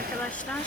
arkadaşlar.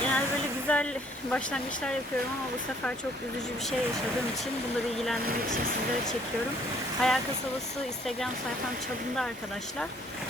Genelde böyle güzel başlangıçlar yapıyorum ama bu sefer çok üzücü bir şey yaşadığım için bunu da bilgilendirmek için sizlere çekiyorum. Hayal Kasabası Instagram sayfam çalındı arkadaşlar.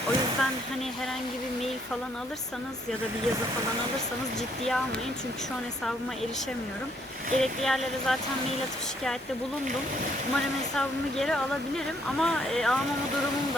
O yüzden hani herhangi bir mail falan alırsanız ya da bir yazı falan alırsanız ciddiye almayın. Çünkü şu an hesabıma erişemiyorum. Gerekli yerlere zaten mail atıp şikayette bulundum. Umarım hesabımı geri alabilirim ama e, alamama durumum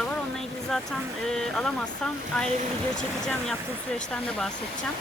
zaten e, alamazsam ayrı bir video çekeceğim. Yaptığım süreçten de bahsedeceğim.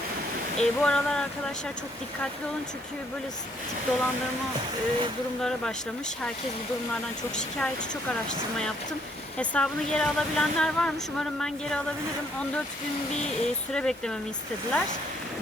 E, bu aralar arkadaşlar çok dikkatli olun çünkü böyle tip dolandırma e, durumları başlamış. Herkes bu durumlardan çok şikayetçi, çok araştırma yaptım. Hesabını geri alabilenler varmış. Umarım ben geri alabilirim. 14 gün bir e, süre beklememi istediler.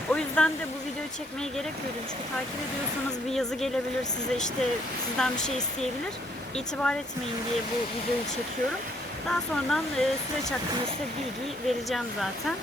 O yüzden de bu videoyu çekmeye gerek duydum. Çünkü takip ediyorsanız bir yazı gelebilir size işte sizden bir şey isteyebilir. İtibar etmeyin diye bu videoyu çekiyorum. Daha sonradan e, süreç hakkında size bilgi vereceğim zaten.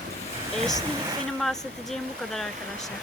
E, şimdilik benim bahsedeceğim bu kadar arkadaşlar.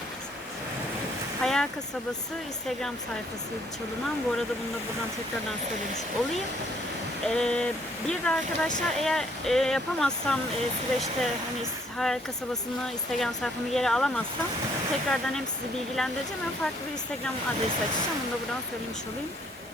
Hayal Kasabası Instagram sayfası çalınan. Bu arada bunu da buradan tekrardan söylemiş olayım. Ee, bir de arkadaşlar eğer e, yapamazsam e, süreçte hani Hayal Kasabası'nı Instagram sayfamı geri alamazsam tekrardan hem sizi bilgilendireceğim hem farklı bir Instagram adresi açacağım. Bunu da buradan söylemiş olayım.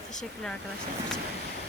Teşekkürler arkadaşlar. Hoşçakalın.